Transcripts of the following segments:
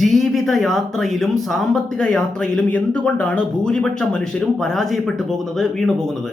ജീവിതയാത്രയിലും സാമ്പത്തിക യാത്രയിലും എന്തുകൊണ്ടാണ് ഭൂരിപക്ഷം മനുഷ്യരും പരാജയപ്പെട്ടു പോകുന്നത് വീണു പോകുന്നത്?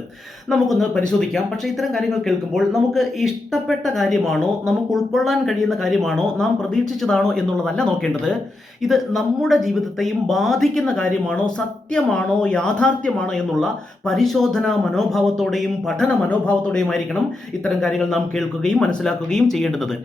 നമുക്കൊന്ന് പരിശോധിക്കാം. പക്ഷേ ഇത്തരം കാര്യങ്ങൾ കേൾക്കുമ്പോൾ നമുക്ക് ഇഷ്ടപ്പെട്ട കാര്യമാണോ നമുക്ക് ഉൾക്കൊള്ളാൻ കഴിയുന്ന കാര്യമാണോ നാം പ്രതീക്ഷിച്ചതാണോ എന്നുള്ളതല്ല നോക്കേണ്ടത്. ഇത് നമ്മുടെ ജീവിതത്തെയും ബാധിക്കുന്ന കാര്യമാണോ സത്യമാണോ യാഥാർത്ഥ്യമാണോ എന്നുള്ള പരിശോധനാ മനോഭാവത്തോടെയും പഠന മനോഭാവത്തോടെയും ആയിരിക്കണം ഇത്തരം കാര്യങ്ങൾ നാം കേൾക്കുകയും മനസ്സിലാക്കുകയും ചെയ്യേണ്ടത്.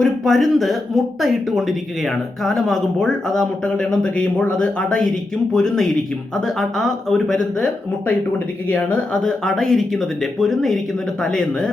ഒരു പരുന്ത് മുട്ടയിട്ടുകൊണ്ടിരിക്കുകയാണ് കാലമാകുമ്പോൾ അത് ആ മുട്ടകളുടെ എണ്ണം തികയുമ്പോൾ അത് അടയിരിക്കും പൊരുന്നയിരിക്കും. അത് ആ ഒരു പരുന്ത് മുട്ടയിട്ടുകൊണ്ടിരിക്കുകയാണ് അത് അടയിരിക്കുന്നതിന്റെ പൊരുന്നയിരിക്കുന്നതിന്റെ തലേന്ന്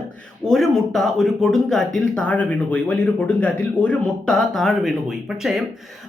ഒരു മുട്ട ഒരു കൊടുങ്കാറ്റിൽ താഴെ വീണുപോയി. വലിയൊരു കൊടുങ്കാറ്റിൽ ഒരു മുട്ട താഴെ വീണുപോയി. പക്ഷേ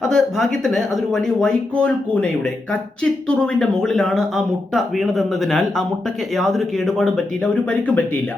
അത് ഭാഗ്യത്തിന് അതൊരു വലിയ വൈക്കോൽ കൂനയുടെ കച്ചിത്തുറുവിന്റെ മുകളിലാണ് ആ മുട്ട വീണതെന്നതിനാൽ ആ മുട്ടയ്ക്ക് യാതൊരു കേടുപാടും പറ്റിയില്ല ഒരു പരിക്കും പറ്റിയില്ല.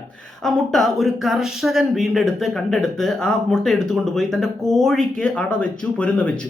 ആ മുട്ട ഒരു കർഷകൻ വീണ്ടെടുത്ത് കണ്ടെടുത്ത് ആ മുട്ട എടുത്തുകൊണ്ടുപോയി തന്റെ കോഴിക്ക് അടവെച്ചു പൊരുന്ന വെച്ചു.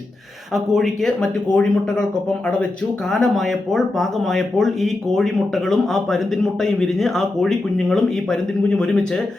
ആ കോഴിക്ക് മറ്റു കോഴിമുട്ടകൾക്കൊപ്പം അടവെച്ചു കാലമായപ്പോൾ പാകമായപ്പോൾ ഈ കോഴിമുട്ടകളും ആ പരുന്തിൻ മുട്ടയും വിരിഞ്ഞ് ആ കോഴിക്കുഞ്ഞുങ്ങളും ഈ പരുന്തിൻ കുഞ്ഞും ഒരുമിച്ച്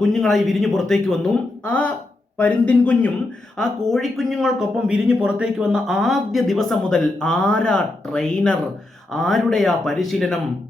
കുഞ്ഞുങ്ങളായി വിരിഞ്ഞ് പുറത്തേക്ക് വന്നു. ആ പരുന്തിൻ കുഞ്ഞും ആ കോഴിക്കുഞ്ഞുങ്ങൾക്കൊപ്പം വിരിഞ്ഞ് പുറത്തേക്ക് വന്ന ആദ്യ ദിവസം മുതൽ ആരാ ട്രെയിനർ ആരുടെ ആ പരിശീലനം?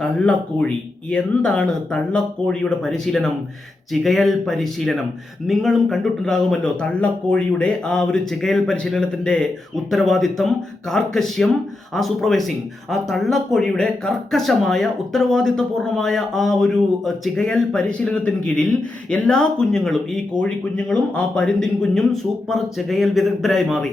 തള്ളക്കോഴി. എന്താണ് തള്ളക്കോഴിയുടെ പരിശീലനം? ചികയൽ പരിശീലനം. നിങ്ങളും കണ്ടിട്ടുണ്ടാകുമല്ലോ തള്ളക്കോഴിയുടെ ആ ഒരു ചികയൽ പരിശീലനത്തിന്റെ ഉത്തരവാദിത്തം കാർക്കശ്യം ആ സൂപ്പർവൈസിങ് ആ തള്ളക്കോഴിയുടെ കർക്കശമായ ഉത്തരവാദിത്വപൂർണമായ ആ ഒരു ചികയൽ പരിശീലനത്തിന് കീഴിൽ എല്ലാ കുഞ്ഞുങ്ങളും ഈ കോഴി കുഞ്ഞുങ്ങളും ആ പരിന്തിൻ കുഞ്ഞും സൂപ്പർ ചികയൽ വിദഗ്ധരായി മാറി.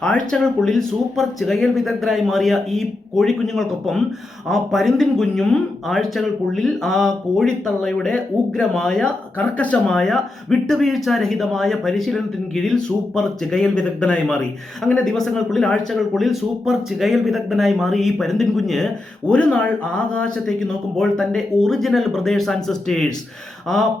ആഴ്ചകൾക്കുള്ളിൽ സൂപ്പർ ചികയൽ വിദഗ്ധരായി മാറിയ ഈ കോഴിക്കുഞ്ഞുങ്ങൾക്കൊപ്പം ആ പരിന്തിൻ കുഞ്ഞും ആഴ്ചകൾക്കുള്ളിൽ ആ കോഴിത്തള്ളയുടെ ഉഗ്രമായ കർക്കശമായ വിട്ടുവീഴ്ചാരഹിതമായ പരിശീലനത്തിന് കീഴിൽ സൂപ്പർ ചികയൽ വിദഗ്ധനായി മാറി. അങ്ങനെ ദിവസങ്ങൾക്കുള്ളിൽ ആഴ്ചകൾക്കുള്ളിൽ സൂപ്പർ ചികയൽ വിദഗ്ധനായി മാറി ഈ പരുന്തിൻ കുഞ്ഞ് ഒരു നാൾ ആകാശത്തേക്ക് നോക്കുമ്പോൾ തന്റെ ഒറിജിനൽ ബ്രദേഴ്സ് ആൻഡ് സിസ്റ്റേഴ്സ് ആ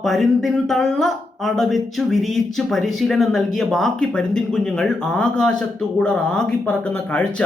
പരുന്തിൻ തള്ള അടവെച്ചു വിരിയിച്ചു പരിശീലനം നൽകിയ ബാക്കി പരുന്തിൻ കുഞ്ഞുങ്ങൾ ആകാശത്തുകൂടെ ആകി പറക്കുന്ന കാഴ്ച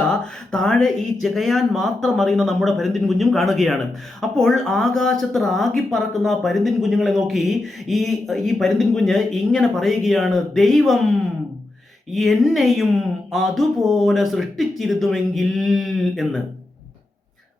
താഴെ ഈ ചികയാൻ മാത്രം അറിയുന്ന നമ്മുടെ പരുന്തിൻ കുഞ്ഞും കാണുകയാണ്. അപ്പോൾ ആകാശത്ത് ആകി പറക്കുന്ന പരുന്തിൻ കുഞ്ഞുങ്ങളെ നോക്കി ഈ ഈ പരുന്തിൻ കുഞ്ഞ് ഇങ്ങനെ പറയുകയാണ് ദൈവം എന്നെയും അതുപോലെ സൃഷ്ടിച്ചിരുന്നുവെങ്കിൽ എന്ന്.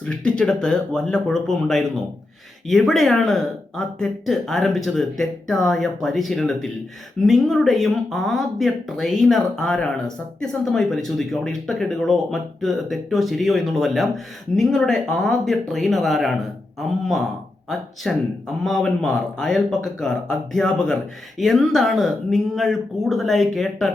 സൃഷ്ടിച്ചിടത്ത് വല്ല കുഴപ്പവും ഉണ്ടായിരുന്നോ? എവിടെയാണ് ആ തെറ്റ് ആരംഭിച്ചത്? തെറ്റായ പരിശീലനത്തിൽ. നിങ്ങളുടെയും ആദ്യ ട്രെയിനർ ആരാണ്? സത്യസന്ധമായി പരിശോധിക്കുക അവിടെ ഇഷ്ടക്കേടുകളോ മറ്റ് തെറ്റോ ശരിയോ എന്നുള്ളതെല്ലാം നിങ്ങളുടെ ആദ്യ ട്രെയിനർ ആരാണ്? അമ്മ അച്ഛൻ അമ്മാവന്മാർ അയൽപ്പക്കക്കാർ അധ്യാപകർ എന്താണ് നിങ്ങൾ കൂടുതലായി കേട്ട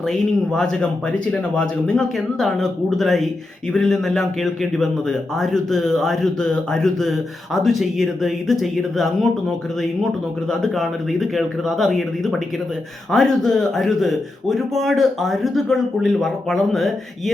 ട്രെയിനിങ് വാചകം പരിശീലന വാചകം? നിങ്ങൾക്ക് എന്താണ് കൂടുതലായി ഇവരിൽ നിന്നെല്ലാം കേൾക്കേണ്ടി വന്നത്? അരുത് അരുത് അരുത്. അത് ചെയ്യരുത് ഇത് ചെയ്യരുത് അങ്ങോട്ട് നോക്കരുത് ഇങ്ങോട്ട് നോക്കരുത് അത് കാണരുത് ഇത് കേൾക്കരുത് അത് അറിയരുത് ഇത് പഠിക്കരുത്. അരുത് അരുത്. ഒരുപാട് അരുതുകൾക്കുള്ളിൽ വളർന്ന്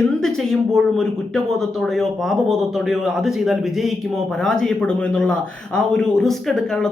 എന്ത് ചെയ്യുമ്പോഴും ഒരു കുറ്റബോധത്തോടെയോ പാപബോധത്തോടെയോ അത് ചെയ്താൽ വിജയിക്കുമോ പരാജയപ്പെടുമോ എന്നുള്ള ആ ഒരു റിസ്ക് എടുക്കാനുള്ള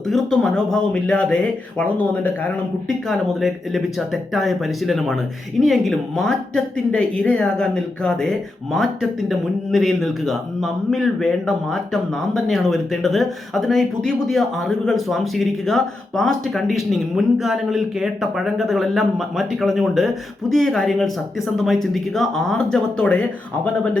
തീർത്തും മനോഭാവമില്ലാതെ വളർന്നു വന്നതിന്റെ കാരണം കുട്ടിക്കാലം മുതലേ ലഭിച്ച തെറ്റായ പരിശീലനമാണ്. ഇനിയെങ്കിലും മാറ്റത്തിന്റെ ഇരയാകാൻ നിൽക്കാതെ മാറ്റത്തിന്റെ മുൻനിരയിൽ നിൽക്കുക. നമ്മിൽ വേണ്ട മാറ്റം നാം തന്നെയാണ് വരുത്തേണ്ടത്. അതിനായി പുതിയ പുതിയ അറിവുകൾ സ്വാംശീകരിക്കുക. പാസ്റ്റ് കണ്ടീഷനിങ് മുൻകാലങ്ങളിൽ കേട്ട പഴങ്കഥകളെല്ലാം മാറ്റിക്കളഞ്ഞുകൊണ്ട് പുതിയ കാര്യങ്ങൾ സത്യസന്ധമായി ചിന്തിക്കുക. ആർജവത്തോടെ അവനവന്റെ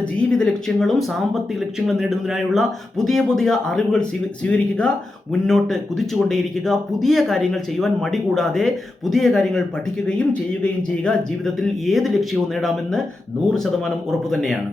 ജീവിത ലക്ഷ്യങ്ങളും സാമ്പത്തിക ലക്ഷ്യങ്ങളും നേടുന്നതിനായുള്ള പുതിയ പുതിയ അറിവുകൾ സ്വീ- സ്വീകരിക്കുക മുന്നോട്ട് കുതിച്ചുകൊണ്ടേയിരിക്കുക പുതിയ കാര്യങ്ങൾ ചെയ്യുവാൻ മടി കൂടാതെ പുതിയ കാര്യങ്ങൾ പഠിക്കുകയും ചെയ്യുകയും ചെയ്യുക ജീവിതത്തിൽ ഏത് ലക്ഷ്യവും നേടാമെന്ന് നൂറ് ശതമാനം ഉറപ്പ് തന്നെയാണ്